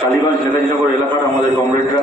কালীগঞ্জ নেতাজিনগর এলাকার আমাদের কমরেডরা,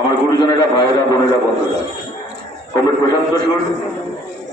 আমার গুরুজনেরা, ভাইয়েরা, বোনেরা, বন্ধুরা। কমরেড প্রশান্ত সুর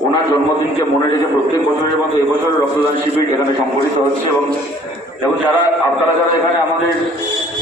ওনার জন্মদিনকে মনে রেখে প্রত্যেক বছরের মতো এবছর রক্তদান শিবির এখানে সংগঠিত হচ্ছে এবং এবং যারা আপনারা যারা এখানে আমাদের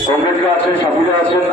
কমরেডরা আছেন, সাথীরা আছেন,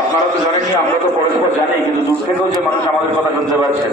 আপনারা তো জানেননি আমরা তো পরস্পর জানি, কিন্তু দূর থেকেও যে মানুষ আমাদের কথা শুনতে পাচ্ছেন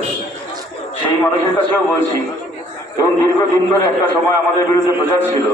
সেই মানুষের কাছেও বলছি এবং দীর্ঘদিন ধরে একটা সময় আমাদের বিরুদ্ধে প্রচার ছিল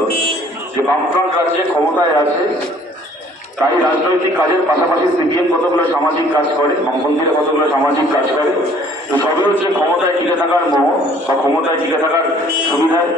যে বামফ্রন্ট রাজ্যে ক্ষমতায় আছে, তাই রাজনৈতিক কাজের পাশাপাশি সিপিএম কতগুলো সামাজিক কাজ করে, বামপন্থীরা কতগুলো সামাজিক কাজ করে, তো সবই হচ্ছে ক্ষমতায় টিকে থাকার মোহ বা ক্ষমতায় টিকে থাকার সুবিধায়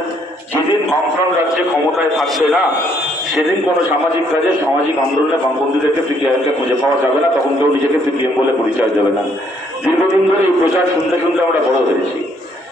যেদিন বামফ্রন্ট রাজ্যে ক্ষমতায় থাকবে না, সেদিন কোনো সামাজিক কাজে সামাজিক আন্দোলনে বামপন্থীদেরকে সিপিআইএমকে খুঁজে পাওয়া যাবে না, তখন কেউ নিজেকে সিপিএম বলে পরিচয় দেবে না। দীর্ঘদিন ধরে এই প্রচার শুনতে শুনতে আমরা বড় হয়েছি।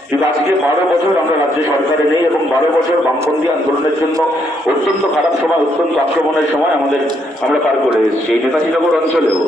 কিন্তু আজকে বারো বছর আমরা রাজ্য সরকারে নেই এবং বারো বছর বামপন্থী আন্দোলনের জন্য অত্যন্ত খারাপ সময়, অত্যন্ত আক্রমণের সময় আমাদের, আমরা পার করে এসেছি। এই নেতাজিনগর অঞ্চলেও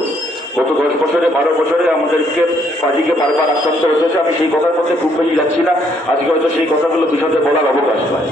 গত দশ বছরে, বারো বছরে আমাদেরকে পার্টিকে বারবার আক্রান্ত হতেছে। আমি সেই কথার মধ্যে খুব বেশি যাচ্ছি না। আজকে হয়তো সেই কথাগুলো দুসাথে বলার অবকাশ পায়।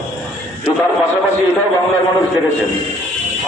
তো তার পাশাপাশি এটাও বাংলার মানুষ দেখেছেন।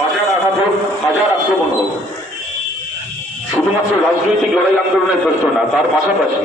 হাজার আঘাত হোক, হাজার আক্রমণ হোক, শুধুমাত্র রাজনৈতিক লড়াই আন্দোলনের প্রশ্ন না, তার পাশাপাশি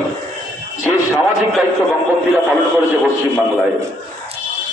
যে সামাজিক দায়িত্ব বামপন্থীরা পালন করেছে পশ্চিমবাংলায়,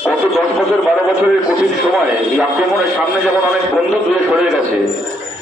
গত দশ বছর, বারো বছরের কঠিন সময়ে এই আক্রমণের সামনে যেমন অনেক বন্ধু দূরে সরে গেছে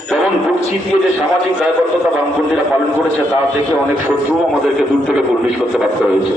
তেমন বুক চিপিয়ে যে সামাজিক দায়বদ্ধতা বামপন্থীরা পালন করেছে, তা দেখে অনেক শত্রুও আমাদেরকে দূর থেকে কুর্নিশ করতে বাধ্য হয়েছে।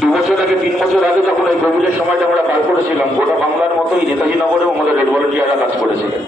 দু বছর আগে, তিন বছর আগে যখন এই কোভিডের সময়টা আমরা পার করেছিলাম, গোটা বাংলার মতোই নেতাজি নগরেও আমাদের রেড ভলেন্টিয়াররা কাজ করেছিলেন।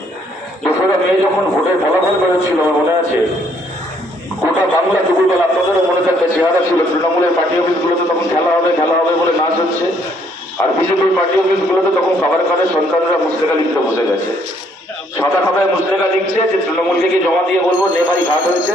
দোসরা মে যখন ভোটের ফলাফল বেরোচ্ছিল, আমার মনে আছে গোটা বাংলা দুপুরবেলা আপনাদেরও মনে থাকবে, চেহারা ছিল। তৃণমূলের পার্টি অফিসগুলোতে তখন খেলা হবে খেলা হবে বলে নাচ হচ্ছে। আর বিজেপির পার্টি অফিসগুলোতে তখন খাবার কার্ডে সন্তানরা মুস্তেকা লিখতে বসে গেছে। সাদা খাতায় মুস্তেকা লিখছে যে, তৃণমূলকে গিয়ে জমা দিয়ে বলব? যে ভাই ঘাট হয়েছে,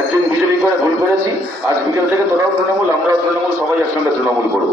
একদিন বিজেপি করে ভুল করেছি, আজ বিকেল থেকে তোরাও তৃণমূল, আমরাও তৃণমূল, সবাই একসঙ্গে তৃণমূল করব।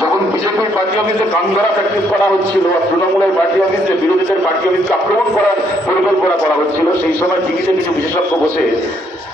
যখন বিজেপির পার্টি অফিসে কান ধরা প্র্যাকটিস করা হচ্ছিল আর তৃণমূলের পার্টি অফিসে বিরোধীদের পার্টি অফিসকে আক্রমণ করার পরিকল্পনা করা হচ্ছিল, সেই সময় টিভিতে কিছু বিশেষজ্ঞ বসে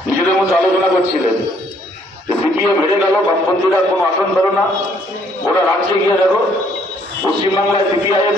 নিজেদের মধ্যে আলোচনা করছিলেন। সিপিএম হেরে গেল, বামপন্থীরা কোনো আসন ধরো না। ওরা রাজ্যে গিয়ে দেখো, পশ্চিমবাংলায় সিপিআইএম,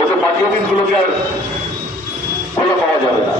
ওদের পার্টি অফিসগুলোকে আর খোলা পাওয়া যাবে না।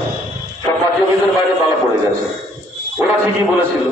সব পার্টি অফিসের বাইরে তালা পড়ে গেছে। ওরা ঠিকই বলেছিল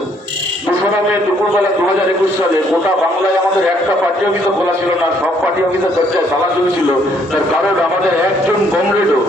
দোসরা মে দুপুরবেলা দু হাজার একুশ সালে গোটা বাংলায় আমাদের একটা পার্টি অফিসও খোলা ছিল না সব পার্টি অফিসের দরজায় তালা চলছিল তার কারণ আমাদের একজন কমরেডও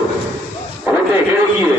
ভোটে হেরে গিয়ে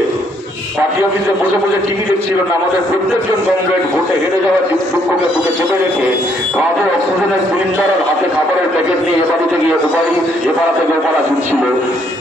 পার্টি অফিসে বসে বসে টিভি দেখছিল না, আমাদের প্রত্যেকজন কমরেড ভোটে হেরে যাওয়ার দুঃখকে বুকে চেপে রেখে কাঁধে অক্সিজেনের সিলিন্ডার আর হাতে খাবারের প্যাকেট নিয়ে এ বাড়িতে গিয়ে ওপারি এ পাড়া থেকে ওপাড়া ছুটছিল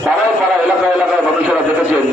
পাড়ায় পাড়া এলাকায় এলাকায় মানুষেরা দেখেছেন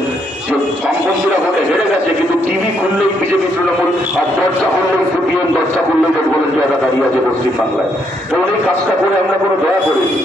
যে বামপন্থীরা ভোটে হেরে গেছে, কিন্তু টিভি খুললেই বিজেপি, তৃণমূল আর দরজা খুললেই সিপিএম, দরজা খুললেই ভলেন্টিয়াররা দাঁড়িয়ে আছে পশ্চিমবাংলায় এবং এই কাজটা করে আমরা কোনো দয়া করিনি।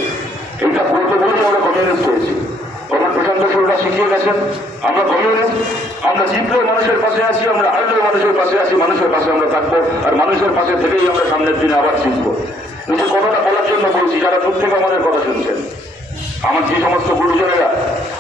এইটা করতে বলেই আমরা কমিউনিস্ট হয়েছি। আমার প্রশান্ত শিখিয়ে গেছেন আমরা কমিউনিস্ট, আমরা জিতলেও মানুষের পাশে আছি, আমরা হারলেও মানুষের পাশে আছি, মানুষের পাশে আমরা থাকব, আর মানুষের পাশে থেকেই আমরা সামনের দিনে আবার শিখব নিজের কথাটা বলার জন্য বলছি, যারা দূর থেকে আমাদের কথা শুনছেন, আমার যে সমস্ত গুরুজনেরা,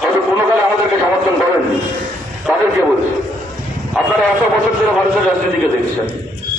হয়তো কোনো কালে আমাদেরকে সমর্থন করেননি তাদেরকে বলছি, আপনারা এত বছর ধরে ভারতের রাজনীতিকে দেখছেন,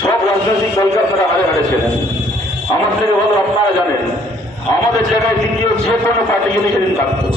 সব রাজনৈতিক দলকে আপনারা হারে হারে ছেলেন আমার থেকে ভালো আপনারা জানেন, আমাদের জায়গায় দ্বিতীয় যে কোনো পার্টি যদি সেদিন থাকতো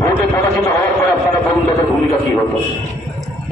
ভোটে পরাজিত হওয়ার পরে আপনারা বলুন তাদের ভূমিকা কি হতো।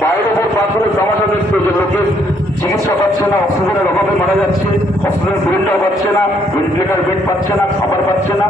পায়ের ওপর পাথরে তামাশা দেখতে যে লোকের চিকিৎসা পাচ্ছে না, অক্সিজেনের অভাবে মারা যাচ্ছে অক্সিজেন সিলিন্ডার পাচ্ছে না ভেন্টিলেটার বেড পাচ্ছে না, খাবার পাচ্ছে না।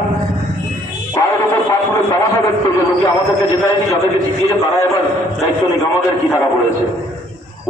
পায়ের ওপর পাথরে তামাশা দেখতে যে লোকে আমাদেরকে যেটা জেতায়নি যাদেরকে জিতিয়েছে, তারা এবার দায়িত্ব নিক আমাদের কি টাকা পড়েছে।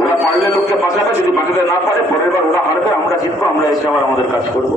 ওরা পারলে লোককে বাঁচাবে যদি বাঁচাতে না পারে, পরের বার ওরা হারবে, আমরা জিতবো, আমরা এসে আবার আমাদের কাজ করব।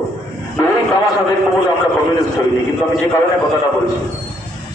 ওই তামাশা দেখব বলে আমরা কমিউনিস্ট হইনি, কিন্তু আমি যে কারণে কথাটা বলছি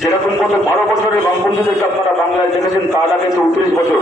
যেরকম কত বারো বছরের বামপন্থীদেরকে আপনারা বাংলায় দেখেছেন, তার আগে চৌত্রিশ বছর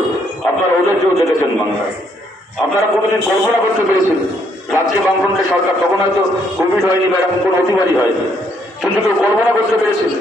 আপনারা ওদেরকেও দেখেছেন বাংলায়। আপনারা কোনোদিন কল্পনা করতে পেরেছেন, রাজ্যে বামপন্থী সরকার তখন হয়তো কোভিড হয়নি বা এরকম কোনো অতিমারি হয়নি। কিন্তু কেউ কল্পনা করতে পেরেছিল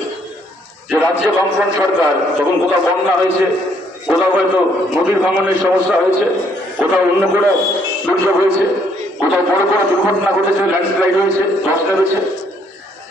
যে রাজ্যে বামফ্রন্ট সরকার তখন কোথাও বন্যা হয়েছে, কোথাও হয়তো নদীর ভাঙনের সমস্যা হয়েছে, কোথাও অন্য কোনো দুর্যোগ হয়েছে, কোথাও বড় কোনো দুর্ঘটনা ঘটেছে, ল্যান্ডস্লাইড হয়েছে, ধস নেমেছে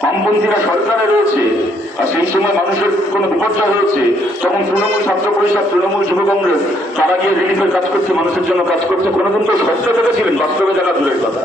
বামপন্থীরা সরকারে রয়েছে আর সেই সময় মানুষের কোনো বিপর্যয় হয়েছে তখন তৃণমূল ছাত্র পরিষদ, তৃণমূল যুব কংগ্রেস, তারা গিয়ে রিলিফের কাজ করছে, মানুষের জন্য কাজ করছে, কোনোদিন তো স্বপ্নে দেখেছিলেন বাস্তবে দেখা দূরের কথা।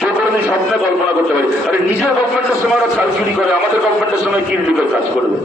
কেউ কোনোদিন স্বপ্নে কল্পনা করতে পারে। আরে নিজের গভর্নমেন্টের সময় ওরা ছাড় চুরি করে, আমাদের গভর্নমেন্টের সময় কি রিলিফের কাজ করবে?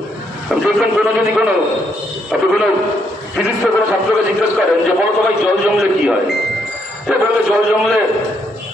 দেখবেন কোনো যদি কোনো, আপনি কোনো ফিজিক্সের কোনো ছাত্রকে জিজ্ঞেস করেন যে, বলো তো ভাই, জল জমলে কি হয়? সে জল জমলে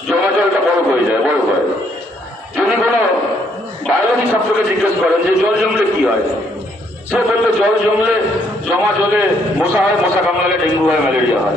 জমা জলটা বরফ হয়ে যায়, বরফ হয়। যদি কোনো বায়োলজি ছাত্রকে জিজ্ঞেস করেন যে জল জমলে কি হয়? সে বললে, জল জমলে জমা জলে মশা হয়, মশা কামড়ালে ডেঙ্গু হয়, ম্যালেরিয়া হয়।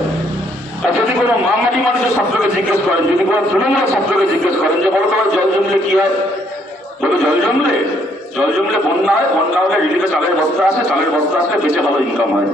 আর যদি কোনো মামাটি মানুষের ছাত্রকে জিজ্ঞেস করেন, যদি কোনো তৃণমূলের ছাত্রকে জিজ্ঞেস করেন যে, বলো তোমার জল জমলে কি হয়? বলে জল জমলে? জল জমলে বন্যা হয়, বন্যা হলে রিলিফে চালের বস্তা আসে, চালের বস্তা আসলে বেঁচে ভালো ইনকাম হয়।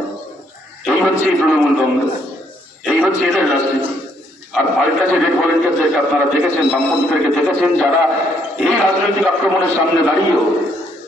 এই হচ্ছে এই তৃণমূল কংগ্রেস। এই হচ্ছে এদের রাজনীতি। আর পাল্টা যে রেড ভলেন্টিয়ারদেরকে আপনারা দেখেছেন, বামপন্থীদেরকে দেখেছেন, যারা এই রাজনৈতিক আক্রমণের সামনে দাঁড়িয়েও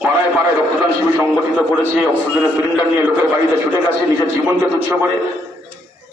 পাড়ায় পাড়ায় রক্তদান শিবির সংগঠিত করেছে, অক্সিজেনের সিলিন্ডার নিয়ে লোকের বাড়িতে ছুটে গেছে, নিজের জীবনকে তুচ্ছ করে,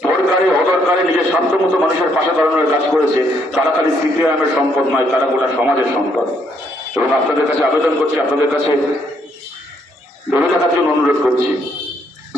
দরকারে, অদরকারে নিজের সাধ্যমতো মানুষের পাশে দাঁড়ানোর কাজ করেছে, তারা খালি সিপিআইএমের সম্পদ নয়, তারা গোটা সমাজের সম্পদ। এবং আপনাদের কাছে আবেদন করছি, আপনাদের কাছে ভেবে দেখার জন্য অনুরোধ করছি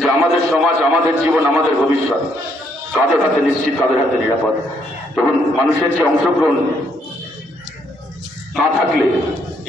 যে আমাদের সমাজ, আমাদের জীবন, আমাদের ভবিষ্যৎ কাদের হাতে নিশ্চিত কাদের হাতে নিরাপদ। এবং মানুষের যে অংশগ্রহণ না থাকলে,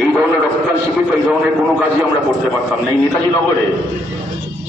এই ধরনের রক্তদান শিবির এই ধরনের কোনো কাজই আমরা করতে পারতাম না। এই নেতাজি নগরে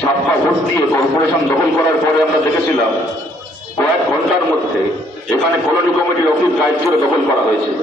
ছাপ্পা ভোট দিয়ে কর্পোরেশন দখল করার পরে আমরা দেখেছিলাম, কয়েক ঘণ্টার মধ্যে এখানে কলোনি কমিটির অফিস করে দখল করা হয়েছিল।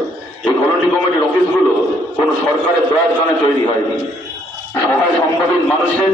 এই কলোনি কমিটির অফিসগুলো কোনো সরকারের প্রয়াসদানে তৈরি হয়নি। সহায় মানুষের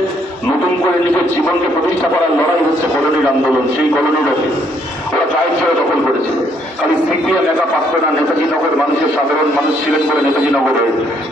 নতুন করে নিজের জীবনকে প্রতিষ্ঠা করার লড়াই হচ্ছে কলোনির আন্দোলন, সেই অফিস ওরা করে দখল করেছিল খালি সিপিএম একা পারত না, নেতাজি নগর মানুষের সাধারণ মানুষ ছিলেন বলে নেতাজি নগরে।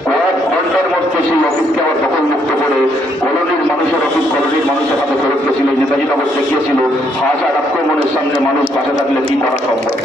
কয়েক ঘণ্টার মধ্যে সেই অফিসকে আবার দখল মুক্ত করে কলোনির মানুষের অফিস, কলোনির মানুষের হাতে ফেরত গেছিল, নেতাজি নগর দেখিয়েছিল, হাজার আক্রমণের সামনে মানুষ পাশে থাকলে কি করা সম্ভব?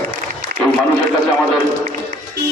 এই মানুষের কাছে আমাদের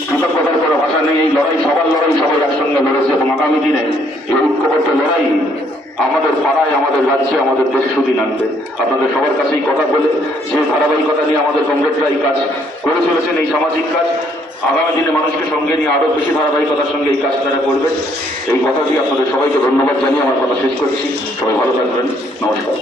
কৃতজ্ঞতার কোনো ভাষা নেই, এই লড়াই, সবার লড়াই সবাই একসঙ্গে লড়েছে এবং আগামী দিনে এই ঐক্যবদ্ধ লড়াই আমাদের পাড়ায়, আমাদের রাজ্যে, আমাদের দেশ সুদিন আনবে। আপনাদের সবার কাছেই কথা বলে, যে ধারাবাহিকতা নিয়ে আমাদের কংগ্রেসরা এই কাজ করে চলেছেন, এই সামাজিক কাজ, আগামী দিনে মানুষকে সঙ্গে নিয়ে আরও বেশি ধারাবাহিকতার সঙ্গে এই কাজ তারা করবেন। এই কথা দিয়ে আপনাদের সবাইকে ধন্যবাদ জানিয়ে আমার কথা শেষ করছি। সবাই ভালো থাকবেন। নমস্কার।